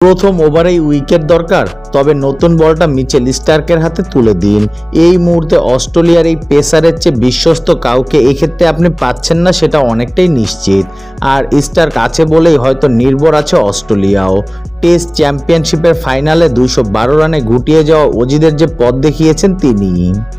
প্রথম ওভারেই উইকেট দরকার? তবে নতুন বলটা মিচেল স্টার্কের হাতে তুলে দিন। এই মুহূর্তে অস্ট্রেলিয়ার এই পেসারের চেয়ে বিশ্বস্ত কাউকে এক্ষেত্রে আপনি পাচ্ছেন না, সেটা অনেকটাই নিশ্চিত। আর স্টার্ক আছে বলেই হয়তো নির্ভর আছে অস্ট্রেলিয়াও। টেস্ট চ্যাম্পিয়নশিপের ফাইনালে দুইশো বারো রানে গুটিয়ে যাওয়া অজিদের যে পথ দেখিয়েছেন তিনি।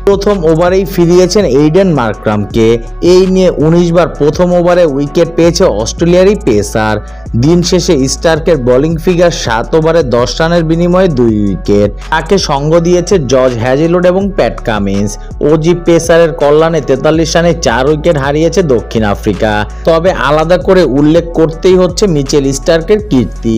প্রথম ওভারেই ফিরিয়েছেন এইডেন মার্ক্রামকে। এই নিয়ে উনিশ বার প্রথম ওভারে উইকেট পেয়েছে অস্ট্রেলিয়ারই পেসার। দিন শেষে স্টার্কের বোলিং ফিগার সাত ওভারে দশ রানের বিনিময়ে দুই উইকেট তাকে সঙ্গ দিয়েছে জর্জ হ্যাজিলোড এবং প্যাট কামিন্স। ওজি পেসারের কল্যাণে তেতাল্লিশ রানে চার উইকেট হারিয়েছে দক্ষিণ আফ্রিকা। তবে আলাদা করে উল্লেখ করতেই হচ্ছে মিচেল স্টার্কের কীর্তি।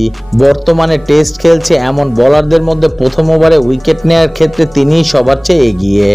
বর্তমানে টেস্ট খেলছে এমন বোলারদের মধ্যে প্রথম ওভারে উইকেট নেওয়ার ক্ষেত্রে তিনিই সবার চেয়ে এগিয়ে।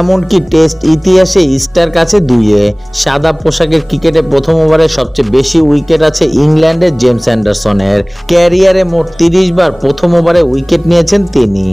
এমনকি টেস্ট ইতিহাসে স্টার কাছে দুইয়ে। সাদা পোশাকের ক্রিকেটে প্রথম ওভারে সবচেয়ে বেশি উইকেট আছে ইংল্যান্ডের জেমস অ্যান্ডারসনের। ক্যারিয়ারে মোট তিরিশ বার প্রথম ওভারে উইকেট নিয়েছেন তিনি।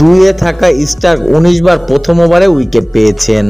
দুইয়ে থাকা স্টার্ক উনিশ বার প্রথম ওভারে উইকেট পেয়েছেন।